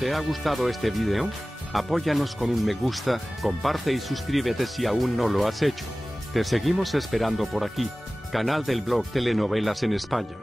¿Te ha gustado este video? Apóyanos con un me gusta, comparte y suscríbete si aún no lo has hecho. Te seguimos esperando por aquí. Canal del blog Telenovelas en España.